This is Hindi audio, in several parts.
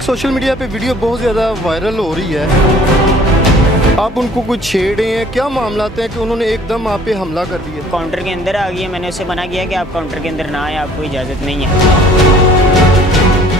एक सोशल मीडिया पे वीडियो बहुत ज़्यादा वायरल हो रही है। आप उनको कुछ छेड़े हैं? क्या मामला हैं कि उन्होंने एकदम आप पे हमला कर दिया? काउंटर के अंदर आ गई है मैंने उसे मना किया कि आप काउंटर के अंदर ना आए आपको इजाज़त नहीं है।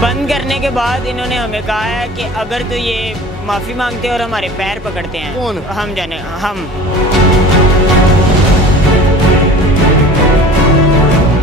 बंद करने के बाद इन्होंने हमें कहा है कि अगर तो ये माफ़ी मांगते हैं और हमारे पैर पकड़ते हैं। कौन? हम जाने हम।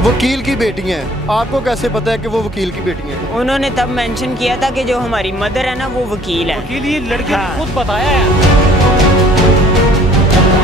वकील की बेटी हैं। आपको कैसे पता है कि वो वकील की बेटी हैं? उन्होंने तब मेंशन किया था कि जो हमारी मदर है ना वो वकील है। वकील ये लड़की हाँ। खुद बताया है।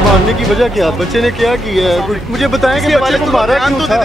मारने की वजह क्या? बच्चे ने क्या किया? है मुझे बताएँ कि बच्चे को मारा क्यों था?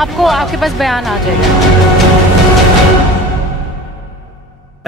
आपको आपके पास बयान आ जाएगा।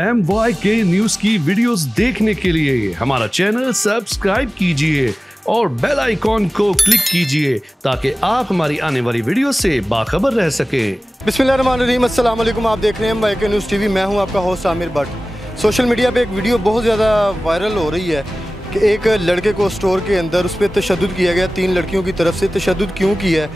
एम वाई के न्यूज़ की वीडियोस देखने के लिए हमारा चैनल सब्सक्राइब कीजिए। और बेल आइकॉन को क्लिक कीजिए ताकि आप हमारी आने वाली वीडियो से बाखबर रह सके। वालेकुम आप देख रहे हैं माइक न्यूज़ टीवी मैं हूँ आपका host Aamir Bhatt. Social media पे एक वीडियो बहुत ज़्यादा वायरल हो रही है कि एक लड़के को स्टोर के अंदर उस पर तशद किया गया, तीन लड़कियों की तरफ़ से तशद क्यों किया है?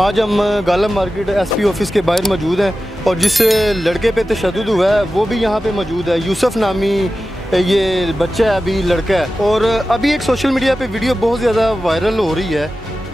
आज हम गालम मार्केट एसपी ऑफ़िस के बाहर मौजूद हैं और जिस लड़के पे तशद हुआ है, वो भी यहाँ पे मौजूद है। यूसुफ नामी ये बच्चा है अभी लड़का है। और अभी एक सोशल मीडिया पे वीडियो बहुत ज़्यादा वायरल हो रही है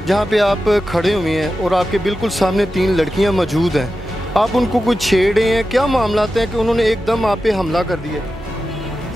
जहाँ पे आप खड़े हुए हैं और आपके बिल्कुल सामने तीन लड़कियाँ मौजूद हैं। आप उनको कुछ छेड़े हैं? क्या मामला हैं कि उन्होंने एकदम आप पे हमला कर दिया?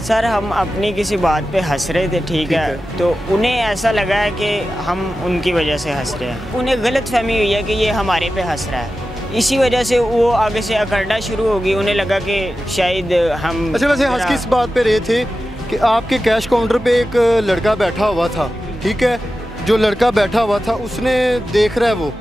सर हम अपनी किसी बात पे हंस रहे थे ठीक है? है। तो उन्हें ऐसा लगा है कि हम उनकी वजह से हंस रहे हैं। उन्हें गलत फहमी हुई है कि ये हमारे पे हंस रहा है। इसी वजह से वो आगे से अकड़ना शुरू होगी उन्हें लगा कि शायद हम अच्छा वैसे हंस किस बात पे रहे थे कि आपके कैश काउंटर पे एक लड़का बैठा हुआ था ठीक है? जो लड़का बैठा हुआ था उसने देख रहा है वो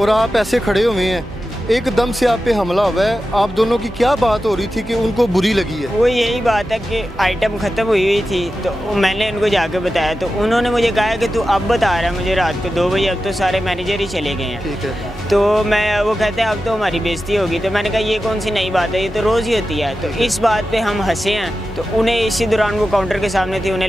और आप ऐसे खड़े हुए हैं। एकदम से आप पे हमला हुआ है। आप दोनों की क्या बात हो रही थी कि उनको बुरी लगी है? वो यही बात है कि आइटम ख़त्म हुई हुई थी तो मैंने उनको जाके बताया। तो उन्होंने मुझे कहा कि तू अब बता रहा है मुझे रात को दो बजे अब तो सारे मैनेजर ही चले गए हैं। ठीक है। तो मैं वो कहते हैं अब तो हमारी बेइज्जती होगी। तो मैंने कहा ये कौन सी नई बात है? ये तो रोज़ ही होती है। तो इस बात पर हम हंसे हैं। तो उन्हें इसी दौरान वो काउंटर के सामने थी उन्हें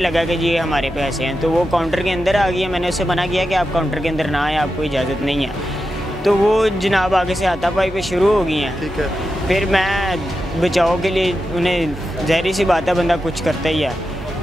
लगा कि जी ये हमारे पे हंसे हैं। तो वो काउंटर के अंदर आ गई है। मैंने उससे मना किया कि आप काउंटर के अंदर ना आए आपको इजाज़त नहीं है। तो वो जनाब आगे से हाथापाई पे शुरू हो गई हैं। ठीक है। फिर मैं बचाव के लिए उन्हें जहरी सी बात है बंदा कुछ करता ही है।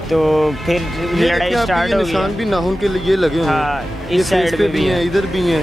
तो फिर लड़ाई स्टार्ट हो निशान गई भी नाखून के लिए लगे हुए हाँ, हैं इस साइड पे भी हैं इधर भी हैं।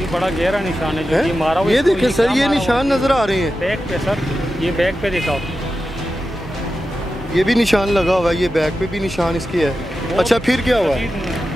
ये बड़ा गहरा निशान है जो हैं? ये मारा हुआ ये देखिए सर ये निशान नज़र आ रहे हैं। बैक पे सर ये बैक पे दिखाओ। ये भी निशान लगा हुआ है ये बैक पे भी निशान इसके है। अच्छा फिर क्या हुआ?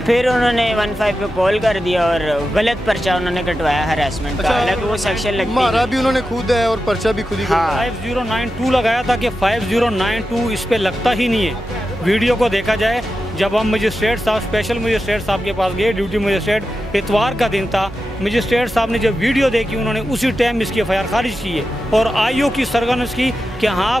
फिर उन्होंने वन फाइव पे कॉल कर दिया और गलत पर्चा उन्होंने कटवाया हरासमेंट का। हालाँकि वो सेक्शन लगती मारा भी उन्होंने खुद है और पर्चा भी खुद ही हाँ। कटा। 5092 लगाया था कि 5092 इस पे लगता ही नहीं है। वीडियो को देखा जाए जब हम मजिस्ट्रेट साहब स्पेशल मजिस्ट्रेट साहब के पास गए ड्यूटी मजिस्ट्रेट इतवार का दिन था। मजिस्ट्रेट साहब ने जब वीडियो देखी उन्होंने उसी टाइम इसकी एफआईआर खारिज की है। और आईओ की सरगनस की कि हाँ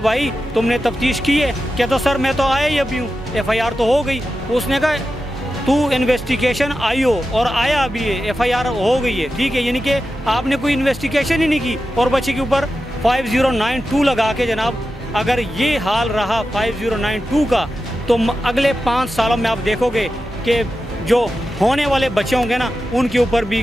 भाई तुमने तफ्तीश की है। क्या तो सर मैं तो आया ही अभी हूँ। एफ़ तो हो गई। उसने कहा तू इन्वेस्टिगेशन आई हो और आया अभी है एफ़ हो गई है, ठीक है? यानी कि आपने कोई इन्वेस्टिगेशन ही नहीं की और बच्चे के ऊपर 5092 लगा के जनाब, अगर ये हाल रहा 5092 का तो अगले पाँच सालों में आप देखोगे कि जो होने वाले बच्चे होंगे ना, उनके ऊपर भी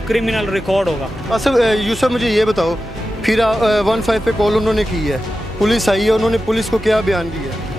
क्रिमिनल रिकॉर्ड होगा। अच्छा यूसर मुझे ये बताओ, फिर वन फाइव पे कॉल उन्होंने की है? पुलिस आई है, उन्होंने पुलिस को क्या बयान दिया? है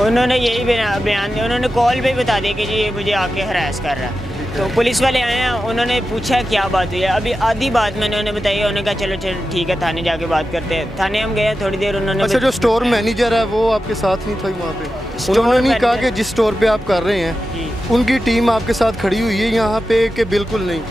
उन्होंने यही बयान दिया। उन्होंने कॉल पे ही बता दिया कि जी ये मुझे आके हरास कर रहा है। तो पुलिस वाले आए हैं उन्होंने पूछा क्या बात हुई है। अभी आधी बात मैंने उन्हें बताई उन्होंने कहा चलो चलो ठीक है थाने जाके बात करते हैं। थाने हम गए थोड़ी देर उन्होंने अच्छा जो स्टोर मैनेजर है वो आपके साथ नहीं था वहाँ पे? उन्होंने नहीं कहा कि जिस स्टोर पे आप कर रहे हैं उनकी टीम आपके साथ खड़ी हुई है यहाँ पे कि बिल्कुल नहीं?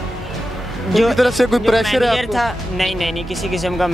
उनकी तरफ़ से कोई प्रेशर है था नहीं नहीं नहीं किसी किस्म का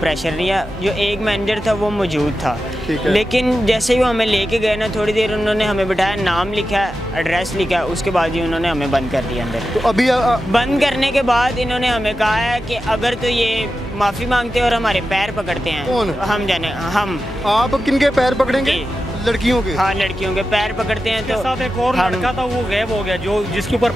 प्रेशर नहीं है जो एक मैनेजर था वो मौजूद था। ठीक है। लेकिन जैसे ही वो हमें लेके गए ना थोड़ी देर उन्होंने हमें बिठाया नाम लिखा है एड्रेस लिखा है उसके बाद ही उन्होंने हमें बंद कर दिया अंदर। तो अभी आ, आ, बंद करने के बाद इन्होंने हमें कहा है कि अगर तो ये माफ़ी मांगते हैं और हमारे पैर पकड़ते हैं। कौन? हम जाने हम। आप किनके पैर पकड़ेंगे? जी। लड़कियों के? हाँ लड़कियों के पैर पकड़ते हैं तो साथ एक और लड़का था वो गायब हो गया जो जिसके ऊपर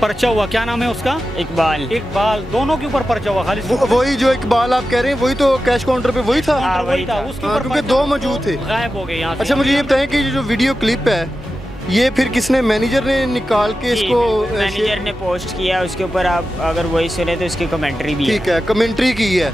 पर्चा हुआ। क्या नाम है उसका? इकबाल। इकबाल। दोनों के ऊपर पर्चा हुआ खाली वही जो इकबाल आप कह रहे हैं वही तो कैश काउंटर पे वही था? हाँ, वही वही था। उसके हाँ, ऊपर क्योंकि दो मौजूद थे। गायब हो गए यहाँ अच्छा मुझे ये बताएँ कि जो वीडियो क्लिप है ये फिर किसने मैनेजर ने निकाल के इसको मैनेजर ने पोस्ट किया उसके ऊपर आप अगर वही सुने तो उसकी कमेंट्री भी ठीक है कमेंट्री की है।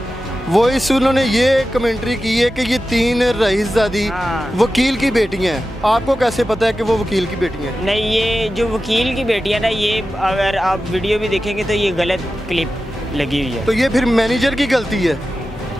वो इस उन्होंने ये कमेंट्री की है कि ये तीन रईसजादी हाँ। वकील की बेटियाँ हैं। आपको कैसे पता है कि वो वकील की बेटियाँ हैं? नहीं ये जो वकील की बेटी है ना ये अगर आप वीडियो भी देखेंगे तो ये गलत क्लिप लगी हुई है। तो ये फिर मैनेजर की गलती है?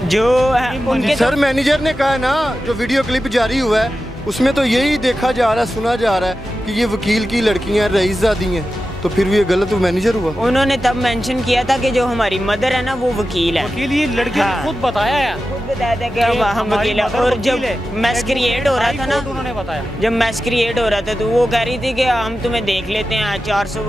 जो है, उनके सर मैनेजर ने कहा ना जो वीडियो क्लिप जारी हुआ है उसमें तो यही देखा जा रहा है सुना जा रहा है कि ये वकील की लड़कियाँ रईसजादी हैं। तो फिर भी ये गलत मैनेजर हुआ? उन्होंने तब मेंशन किया था कि जो हमारी मदर है ना वो वकील है। वकील ये लड़के हाँ। खुद बताया है। खुद बताया था कि हम हम वकील है। और जब मैस क्रिएट हो रहा था ना उन्होंने बताया। जब मैच क्रिएट हो रहा था तो वो कह रही थी कि हम तुम्हें देख लेते हैं 400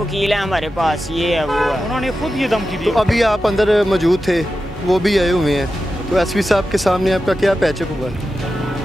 वकील हैं हमारे पास ये है वो है। उन्होंने खुद ये धमकी दी। तो अभी आप अंदर मौजूद थे वो भी आए हुए हैं। तो एसपी साहब के सामने आपका क्या पैचअप हुआ? है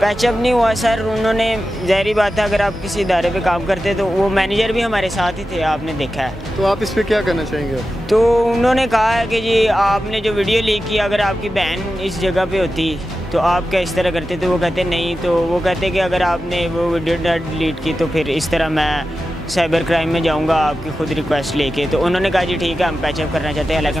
पैचअप नहीं हुआ सर उन्होंने जहरी बात है अगर आप किसी इदारे पे काम करते तो वो मैनेजर भी हमारे साथ ही थे आपने देखा है। तो आप इस पर क्या करना चाहेंगे? तो उन्होंने कहा है कि जी आपने जो वीडियो लीक की अगर आपकी बहन इस जगह पे होती तो आप क्या इस तरह करते? तो वो कहते नहीं। तो वो कहते कि अगर आपने वो वीडियो डिलीट की तो फिर इस तरह मैं साइबर क्राइम में जाऊँगा आपकी खुद रिक्वेस्ट लेके। तो उन्होंने कहा जी ठीक है हम पैचअप करना चाहते हैं। हालाँकि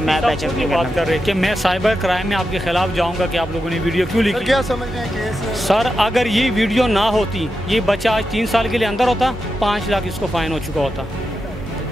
मैं पैचअप नहीं बात कर रहे कि मैं साइबर क्राइम में आपके खिलाफ जाऊँगा कि आप लोगों ने वीडियो क्यों लिखी क्या समझ रहे हैं सर अगर ये वीडियो ना होती ये बच्चा आज तीन साल के लिए अंदर होता पाँच लाख इसको फाइन हो चुका होता।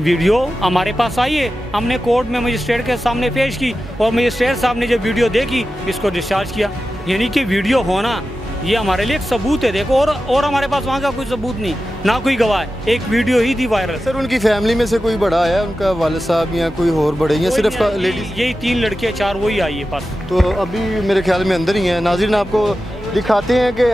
वीडियो हमारे पास आई है। हमने कोर्ट में मजिस्ट्रेट के सामने पेश की और मजिस्ट्रेट साहब ने जब वीडियो देखी इसको डिस्चार्ज किया। यानी कि वीडियो होना ये हमारे लिए एक सबूत है देखो और और हमारे पास वहाँ का कोई सबूत नहीं ना कोई गवाह है एक वीडियो ही थी वायरल। सर उनकी फैमिली में से कोई बड़ा आया उनका वालिद साहब या कोई और बड़े या सिर्फ़ लेडीज़? यही तीन लड़के चार वही आई है पास। तो अभी मेरे ख्याल में अंदर ही हैं। नाजिन आपको दिखाते हैं कि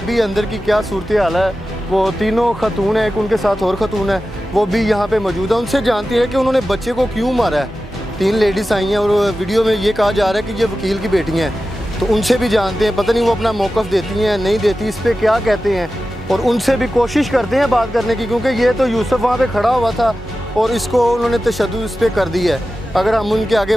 अभी अंदर की क्या सूरत हाल है। वो तीनों खतून हैं एक उनके साथ और खतून है। वो भी यहाँ पे मौजूद है। उनसे जानते हैं कि उन्होंने बच्चे को क्यों मारा है। तीन लेडीज़ आई हैं और वीडियो में ये कहा जा रहा है कि ये वकील की बेटियाँ हैं। तो उनसे भी जानते हैं, पता नहीं वो अपना मौक़ देती हैं नहीं देती, इस पर क्या कहते हैं। और उनसे भी कोशिश करते हैं बात करने की, क्योंकि ये तो यूसुफ वहाँ पे खड़ा हुआ था और इसको उन्होंने तशद इस पर कर दिया है। अगर हम उनके आगे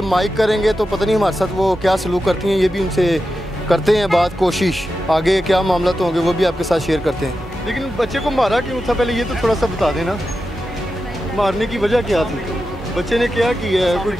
माइक करेंगे तो पता नहीं हमारे साथ वो क्या सलूक करती हैं, ये भी उनसे करते हैं बात, कोशिश। आगे क्या मामला तो होंगे, वो भी आपके साथ शेयर करते हैं। लेकिन बच्चे को मारा क्यों था? पहले ये तो थोड़ा सा बता देना। मारने की वजह क्या थी? बच्चे ने क्या किया? है कोई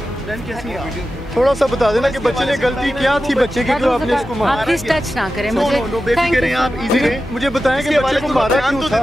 थोड़ा सा बता देना कि बच्चे ने गलती क्या थी बच्चे की क्यों आपने इसको मारा? आप प्लीज़ टच ना करें मुझे Thank you so much. मुझे मुझे बताएँ कि बच्चे को मारा क्यों था?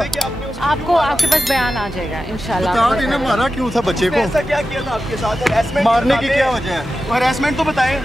आपको आपके पास बयान आ जाएगा इंशाल्लाह। बता देना मारा क्यों था बच्चे को? ऐसा क्या किया था आपके साथ? harassment मारने की क्या वजह है? हरासमेंट तो बताएँ।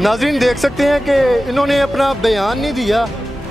नाजरीन देख सकते हैं कि इन्होंने अपना बयान नहीं दिया।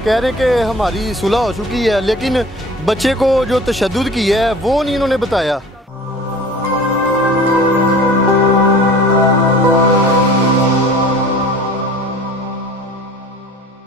कह रहे कि हमारी सुलह हो चुकी है लेकिन बच्चे को जो तशद किया है वो नहीं इन्होंने बताया।